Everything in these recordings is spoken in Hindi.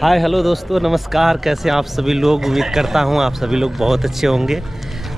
हाय, हेलो दोस्तों, नमस्कार। कैसे आप सभी लोग? उम्मीद करता हूँ आप सभी लोग बहुत अच्छे होंगे।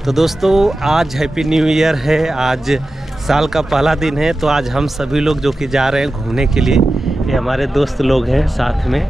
तो दोस्तों, आज हैप्पी न्यू ईयर है। आज साल का पहला दिन है तो आज हम सभी लोग जो कि जा रहे हैं घूमने के लिए, ये हमारे दोस्त लोग हैं साथ में।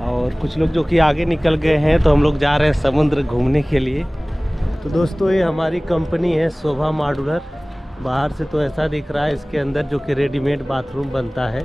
और कुछ लोग जो कि आगे निकल गए हैं तो हम लोग जा रहे हैं समुद्र घूमने के लिए। तो दोस्तों, ये हमारी कंपनी है, शोभा मॉडुलर। बाहर से तो ऐसा दिख रहा है, इसके अंदर जो कि रेडीमेड बाथरूम बनता है।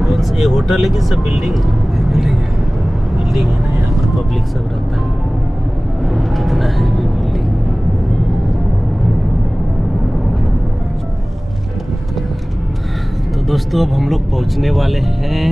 बिल्डिंग है बिल्डिंग है? ना यहाँ पर पब्लिक सब रहता है। कितना है ये बिल्डिंग तो दोस्तों अब हम लोग पहुँचने वाले हैं।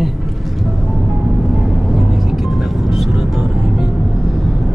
ये देखिए कितना खूबसूरत और हैवी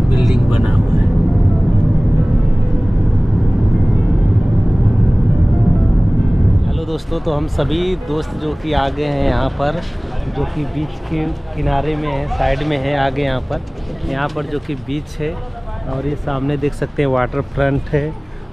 बिल्डिंग बना हुआ दोस्तों तो हम सभी दोस्त जो कि आ गए हैं यहाँ पर, जो कि बीच के किनारे में है, साइड में है आगे यहाँ पर यहाँ पर जो कि बीच है और ये सामने देख सकते हैं वाटर फ्रंट है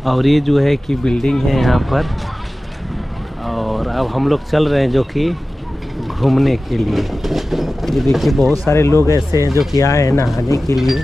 और ये जो है कि बिल्डिंग है यहाँ पर और अब हम लोग चल रहे हैं जो कि घूमने के लिए। ये देखिए, बहुत सारे लोग ऐसे हैं जो कि आए हैं नहाने के लिए।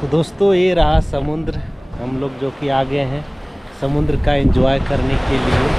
तो दोस्तों, ये रहा समुद्र। हम लोग जो कि आ गए हैं, समुद्र का एंजॉय करने के लिए।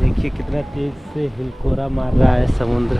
देखिए कितना तेज से हिलकोरा मार रहा है समुद्र।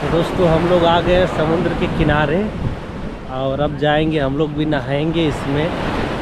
तो दोस्तों, हम लोग आ गए समुद्र के किनारे और अब जाएँगे, हम लोग भी नहाएँगे इसमें।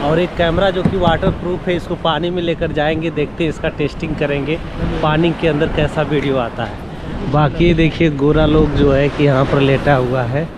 और एक कैमरा जो कि वाटर प्रूफ है, इसको पानी में लेकर जाएँगे, देखते हैं, इसका टेस्टिंग करेंगे, पानी के अंदर कैसा वीडियो आता है। बाकी देखिए, गोरा लोग जो है कि यहाँ पर लेटा हुआ है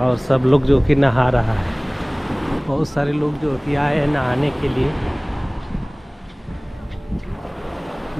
और सब लोग जो कि नहा रहा है। बहुत सारे लोग जो कि आए हैं नहाने के लिए।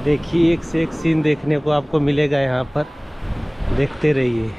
देखिए, एक से एक सीन देखने को आपको मिलेगा यहाँ पर। देखते रहिए।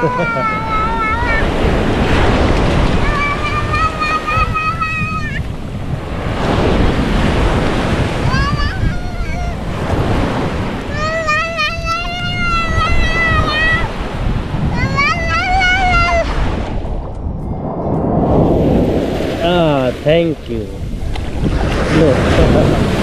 Ah, thank you. No.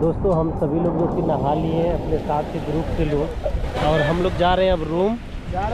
दोस्तों, हम सभी लोग जो कि नहा लिए हैं अपने साथ के ग्रुप के लोग और हम लोग जा रहे हैं अब रूम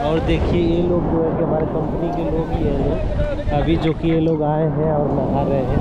और देखिए, ये लोग जो है कि हमारे कंपनी के लोग ही हैं। अभी जो कि ये लोग आए हैं और नहा रहे हैं।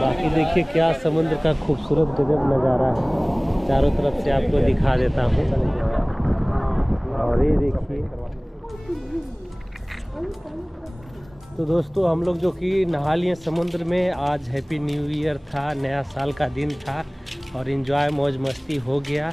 बाकी देखिए, क्या समुद्र का खूबसूरत गजब नज़ारा है। चारों तरफ़ से आपको दिखा देता हूँ। और ये देखिए। तो दोस्तों, हम लोग जो कि नहा लिए समुद्र में। आज हैप्पी न्यू ईयर था, नया साल का दिन था। और इन्जॉय मौज मस्ती हो गया।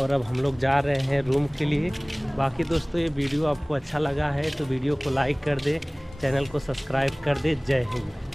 और अब हम लोग जा रहे हैं रूम के लिए। बाकी दोस्तों, ये वीडियो आपको अच्छा लगा है तो वीडियो को लाइक कर दे चैनल को सब्सक्राइब कर दे। जय हिंद।